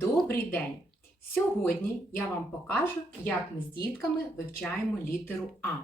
Добрий день! Сьогодні я вам покажу, як ми з дітками вивчаємо літеру А.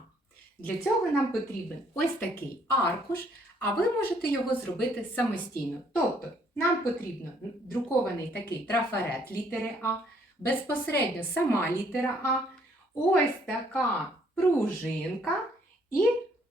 Для цього нам потрібен ось такий аркуш, а ви можете його зробити самостійно. Тобто, нам потрібно друкований такий трафарет літери А, безпосередньо сама літера А, ось така пружинка і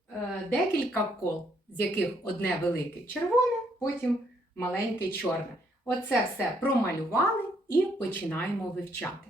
е, декілька кол, з яких одне велике червоне, потім маленьке чорне. Оце все промалювали і починаємо вивчати.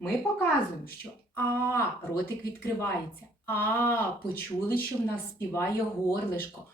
Ми показуємо, що А, ротик відкривається. А, почули, що в нас співає горлишко.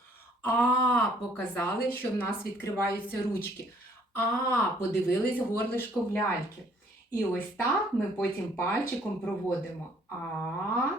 А, показали, що в нас відкриваються ручки. А, подивились горлишко в ляльки. І ось так ми потім пальчиком проводимо А.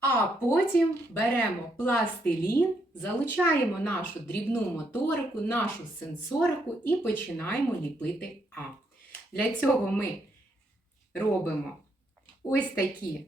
А потім беремо пластилін, залучаємо нашу дрібну моторику, нашу сенсорику і починаємо ліпити А. Для цього ми робимо ось такі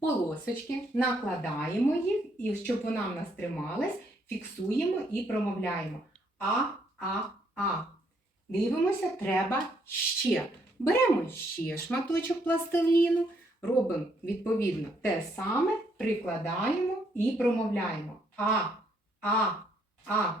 полосочки, накладаємо їх, і щоб вона в нас трималась, фіксуємо і промовляємо А, А, А. Дивимося, треба ще. Беремо ще шматочок пластиліну, робимо відповідно те саме, прикладаємо і промовляємо А, А, А.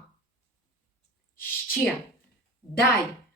Ще. Дай.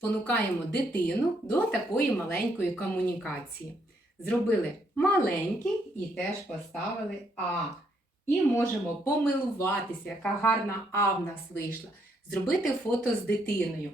Спонукаємо дитину до такої маленької комунікації. Зробили маленький і теж поставили А. І можемо помилуватися, яка гарна А в нас вийшла. Зробити фото з дитиною.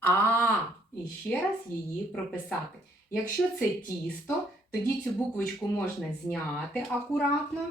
А. І ще раз її прописати. Якщо це тісто, тоді цю буквочку можна зняти акуратно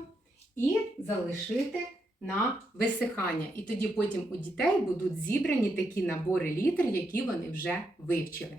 і залишити на висихання. І тоді потім у дітей будуть зібрані такі набори літер, які вони вже вивчили.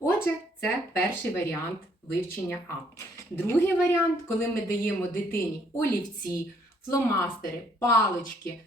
Отже, це перший варіант вивчення А. Другий варіант, коли ми даємо дитині олівці, фломастери, палички,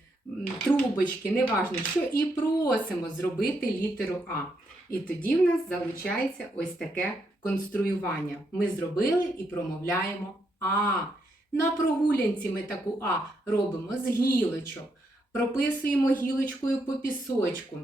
трубочки, неважно що, і просимо зробити літеру А. І тоді в нас залучається ось таке конструювання. Ми зробили і промовляємо А. На прогулянці ми таку А робимо з гілочок, прописуємо гілочкою по пісочку,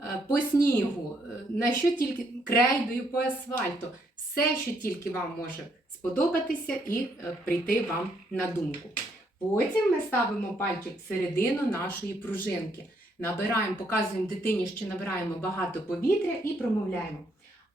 е, по снігу, е, на що тільки крейдою по асфальту. Все, що тільки вам може сподобатися і е, прийти вам на думку. Потім ми ставимо пальчик всередину нашої пружинки. Набираємо, показуємо дитині, що набираємо багато повітря і промовляємо.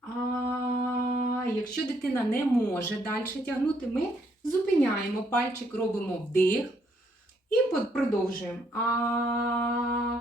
А якщо дитина не може далі тягнути, ми зупиняємо пальчик, робимо вдих і продовжуємо. А,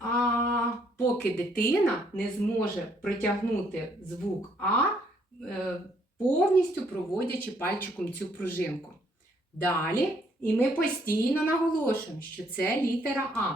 а, поки дитина не зможе протягнути звук А, е, повністю проводячи пальчиком цю пружинку. Далі, і ми постійно наголошуємо, що це літера А.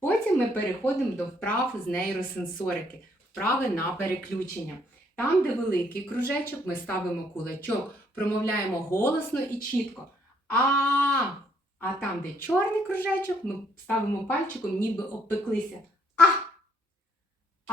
Потім ми переходимо до вправ з нейросенсорики, вправи на переключення. Там, де великий кружечок, ми ставимо кулачок, промовляємо голосно і чітко. А. А там, де чорний кружечок, ми ставимо пальчиком, ніби обпеклися. А.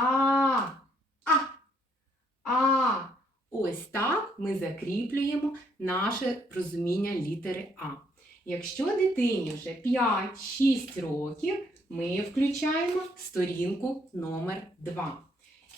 А. А. А. Ось так ми закріплюємо наше розуміння літери А. Якщо дитині вже 5-6 років, ми включаємо сторінку номер 2.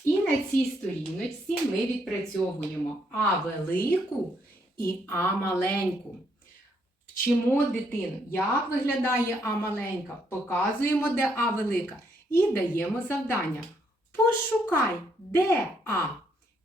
І на цій сторіночці ми відпрацьовуємо А велику і А маленьку. Вчимо дитину, як виглядає А маленька, показуємо, де А велика, і даємо завдання. Пошукай, де А.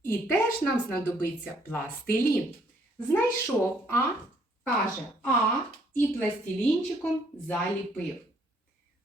І теж нам знадобиться пластилін. Знайшов А, каже А і пластилінчиком заліпив.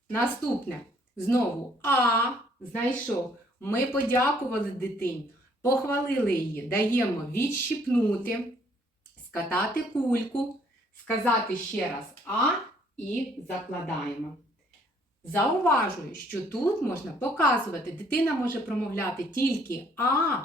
Наступне. Знову А знайшов. Ми подякували дитині, похвалили її, даємо відщипнути, скатати кульку, сказати ще раз А і закладаємо. Зауважую, що тут можна показувати, дитина може промовляти тільки А,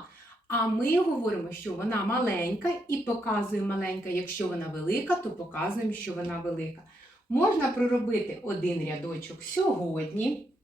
а ми говоримо, що вона маленька і показуємо маленька. Якщо вона велика, то показуємо, що вона велика. Можна проробити один рядочок сьогодні.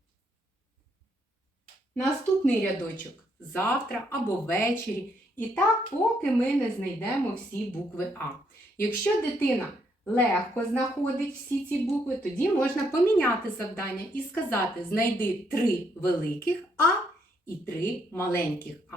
Наступний рядочок завтра або ввечері. І так, поки ми не знайдемо всі букви А. Якщо дитина легко знаходить всі ці букви, тоді можна поміняти завдання і сказати: знайди три великих А і три маленьких А.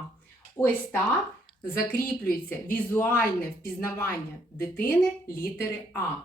Ось так закріплюється візуальне впізнавання дитини літери А.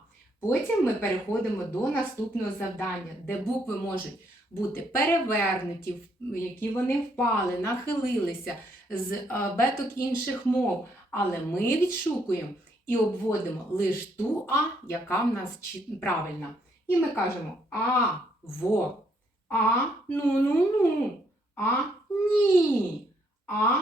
Потім ми переходимо до наступного завдання, де букви можуть бути перевернуті, які вони впали, нахилилися з е, беток інших мов. Але ми відшукуємо і обводимо лише ту А, яка в нас правильна. І ми кажемо А, во, А, ну-ну-ну, А, ні, А,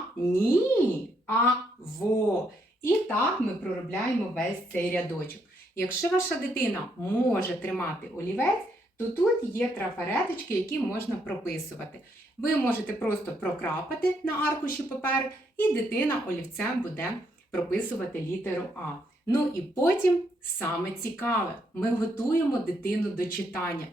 ні, А, во. І так ми проробляємо весь цей рядочок. Якщо ваша дитина може тримати олівець, то тут є трафареточки, які можна прописувати. Ви можете просто прокрапати на аркуші паперу, і дитина олівцем буде прописувати літеру А. Ну і потім саме цікаве, ми готуємо дитину до читання.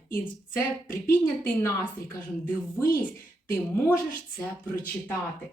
І це припіднятий настрій. Кажемо, дивись, ти можеш це прочитати.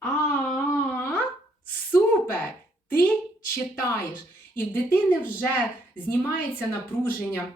А, супер! Ти читаєш. І в дитини вже знімається напруження.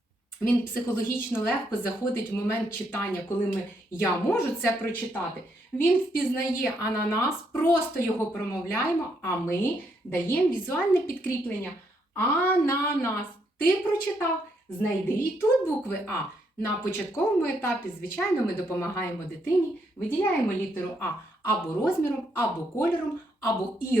Він психологічно легко заходить в момент читання, коли ми я можу це прочитати. Він впізнає ананас, просто його промовляємо, а ми даємо візуальне підкріплення. Ананас. Ти прочитав, знайди і тут букви А. На початковому етапі, звичайно, ми допомагаємо дитині, виділяємо літеру А або розміром, або кольором, або і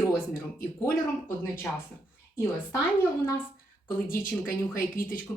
розміром, і кольором одночасно. І останнє у нас, коли дівчинка нюхає квіточку,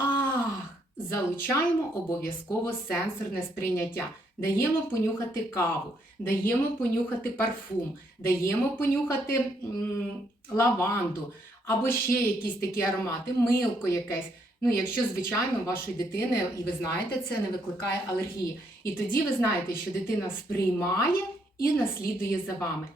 ах, залучаємо обов'язково сенсорне сприйняття. Даємо понюхати каву, даємо понюхати парфум, даємо понюхати м, лаванду або ще якісь такі аромати, милко якесь. Ну, якщо, звичайно, вашої дитини, і ви знаєте, це не викликає алергії. І тоді ви знаєте, що дитина сприймає і наслідує за вами.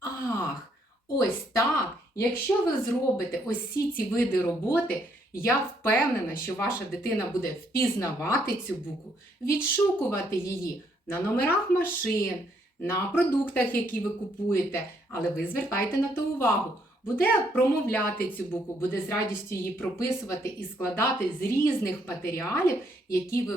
Ах, ось так. Якщо ви зробите ось всі ці види роботи, я впевнена, що ваша дитина буде впізнавати цю букву, відшукувати її на номерах машин, на продуктах, які ви купуєте, але ви звертайте на то увагу. Буде промовляти цю букву, буде з радістю її прописувати і складати з різних матеріалів, які ви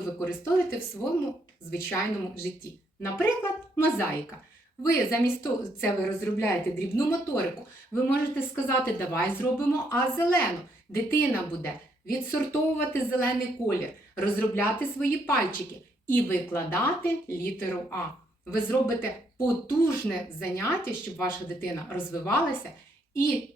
використовуєте в своєму звичайному житті. Наприклад, мозаїка. Ви замість того, це ви розробляєте дрібну моторику. Ви можете сказати, давай зробимо А зелену. Дитина буде відсортовувати зелений колір, розробляти свої пальчики і викладати літеру А. Ви зробите потужне заняття, щоб ваша дитина розвивалася і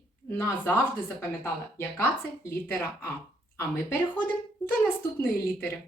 назавжди запам'ятала, яка це літера А. А ми переходимо до наступної літери.